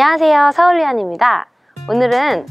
안녕하세요. 서울리안입니다. 오늘은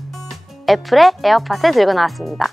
애플의 에어팟을 들고 나왔습니다.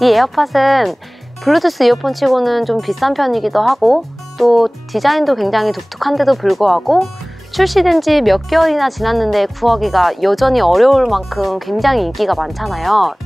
이 에어팟은 블루투스 이어폰 치고는 좀 비싼 편이기도 하고 또 디자인도 굉장히 독특한데도 불구하고 출시된 지 몇 개월이나 지났는데 구하기가 여전히 어려울 만큼 굉장히 인기가 많잖아요.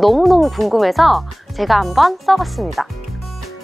너무너무 궁금해서 제가 한번 써봤습니다.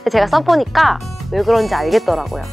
제가 써보니까 왜 그런지 알겠더라고요.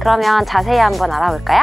그러면 자세히 한번 알아볼까요?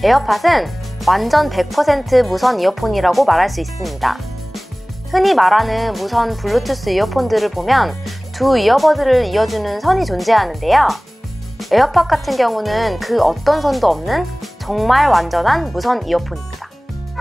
에어팟은 완전 100% 무선 이어폰이라고 말할 수 있습니다. 흔히 말하는 무선 블루투스 이어폰들을 보면 두 earbud를 이어주는 선이 존재하는데요. 에어팟 같은 경우는 그 어떤 선도 없는 정말 완전한 무선 이어폰입니다.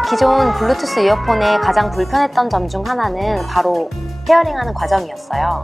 기존 블루투스 이어폰의 가장 불편했던 점 중 하나는 바로 pairing하는 과정이었어요.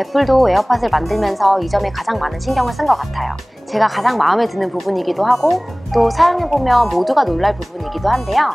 애플도 에어팟을 만들면서 이 점에 가장 많은 신경을 쓴 것 같아요. 제가 가장 마음에 드는 부분이기도 하고 또 사용해보면 모두가 놀랄 부분이기도 한데요.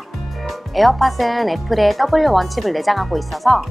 에어팟은 애플의 W1 칩을 내장하고 있어서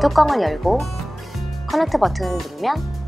뚜껑을 열고 connect 버튼을 누르면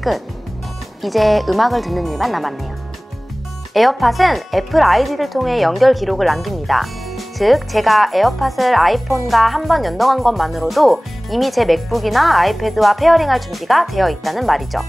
끝! 이제 음악을 듣는 일만 남았네요. 에어팟은 애플 아이디를 통해 연결 기록을 남깁니다. 즉 제가 에어팟을 아이폰과 한 번 연동한 것만으로도 이미 제 맥북이나 아이패드와 페어링할 준비가 되어 있다는 말이죠.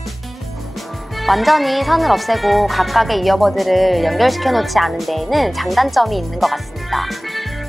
완전히 선을 없애고 각각의 이어버드를 연결시켜 놓지 않은 데에는 장단점이 있는 것 같습니다.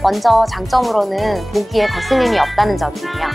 먼저 장점으로는 보기에 거슬림이 없다는 점이에요.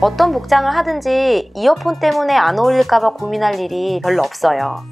어떤 복장을 하든지 이어폰 때문에 안 어울릴까봐 고민할 일이 별로 없어요.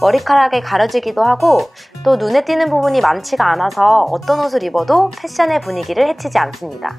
머리카락에 가려지기도 하고 또 눈에 띄는 부분이 많지가 않아서 어떤 옷을 입어도 패션의 분위기를 해치지 않습니다.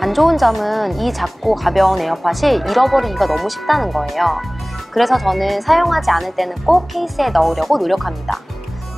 안 좋은 점은 이 작고 가벼운 에어팟이 잃어버리기가 너무 쉽다는 거예요. 그래서 저는 사용하지 않을 때는 꼭 케이스에 넣으려고 노력합니다.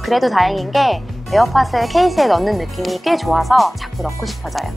그래도 다행인 게 에어팟을 케이스에 넣는 느낌이 꽤 좋아서 자꾸 넣고 싶어져요.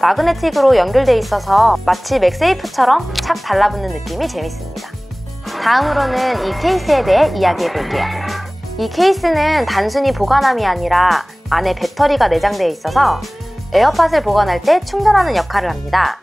마그네틱으로 연결돼 있어서 마치 맥세이프처럼 착 달라붙는 느낌이 재밌습니다. 다음으로는 이 케이스에 대해 이야기해 볼게요. 이 케이스는 단순히 보관함이 아니라 안에 배터리가 내장되어 있어서 에어팟을 보관할 때 충전하는 역할을 합니다.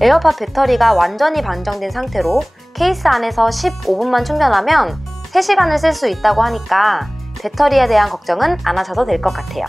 에어팟 배터리가 완전히 방전된 상태로 케이스 안에서 15분만 충전하면 3시간을 쓸 수 있다고 하니까 배터리에 대한 걱정은 안 하셔도 될 것 같아요.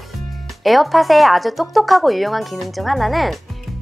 에어팟의 아주 똑똑하고 유용한 기능 중 하나는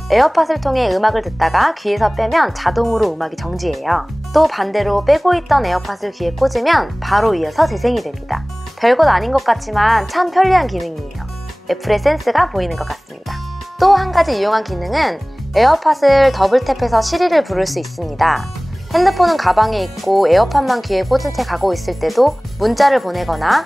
에어팟을 통해 음악을 듣다가 귀에서 빼면 자동으로 음악이 정지해요. 또 반대로 빼고 있던 에어팟을 귀에 꽂으면 바로 이어서 재생이 됩니다. 별것 아닌 것 같지만 참 편리한 기능이에요. 애플의 센스가 보이는 것 같습니다. 또 한 가지 유용한 기능은 에어팟을 double tap해서 시리를 부를 수 있습니다. 핸드폰은 가방에 있고 에어팟만 귀에 꽂은 채 가고 있을 때도 문자를 보내거나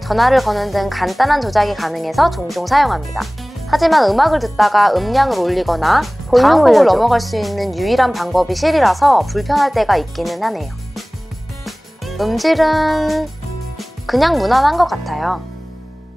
전화를 거는 등 간단한 조작이 가능해서 종종 사용합니다. 하지만 음악을 듣다가 음량을 올리거나 다음 곡을 넘어갈 수 있는 유일한 방법이 실이라서 불편할 때가 있기는 하네요. 음질은 그냥 무난한 것 같아요.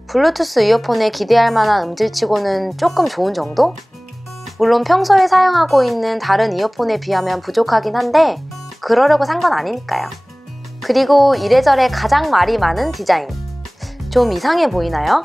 블루투스 이어폰에 기대할 만한 음질치고는 조금 좋은 정도? 물론 평소에 사용하고 있는 다른 이어폰에 비하면 부족하긴 한데 그러려고 산 건 아니니까요. 그리고 이래저래 가장 말이 많은 디자인. 좀 이상해 보이나요?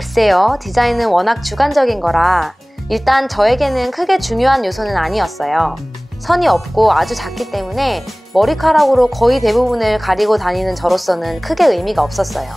글쎄요, 디자인은 워낙 주관적인 거라 일단 저에게는 크게 중요한 요소는 아니었어요. 선이 없고 아주 작기 때문에 머리카락으로 거의 대부분을 가리고 다니는 저로서는 크게 의미가 없었어요.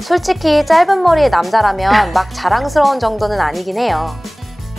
솔직히 짧은 머리의 남자라면 막 자랑스러운 정도는 아니긴 해요.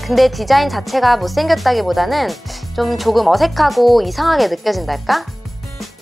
근데 디자인 자체가 못생겼다기보다는 좀 조금 어색하고 이상하게 느껴진달까?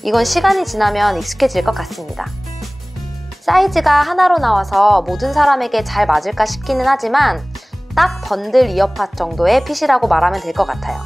이건 시간이 지나면 익숙해질 것 같습니다. 사이즈가 하나로 나와서 모든 사람에게 잘 맞을까 싶기는 하지만 딱 번들 이어팟 정도의 fit이라고 말하면 될 것 같아요.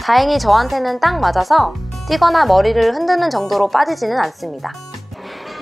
다행히 저한테는 딱 맞아서 뛰거나 머리를 흔드는 정도로 빠지지는 않습니다.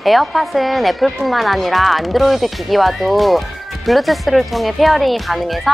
에어팟은 애플뿐만 아니라 안드로이드 기기와도 블루투스를 통해 pairing이 가능해서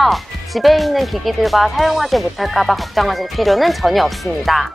집에 있는 기기들과 사용하지 못할까봐 걱정하실 필요는 전혀 없습니다.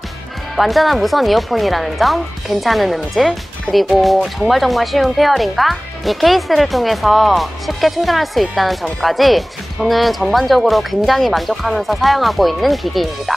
완전한 무선 이어폰이라는 점, 괜찮은 음질, 그리고 정말 정말 쉬운 페어링과 이 케이스를 통해서 쉽게 충전할 수 있다는 점까지 저는 전반적으로 굉장히 만족하면서 사용하고 있는 기기입니다.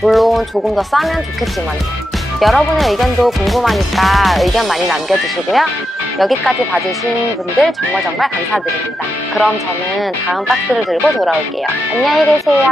물론 조금 더 싸면 좋겠지만요. 여러분의 의견도 궁금하니까 의견 많이 남겨주시고요. 여기까지 봐주신 분들 정말 정말 감사드립니다. 그럼 저는 다음 박스를 들고 돌아올게요. 안녕히 계세요.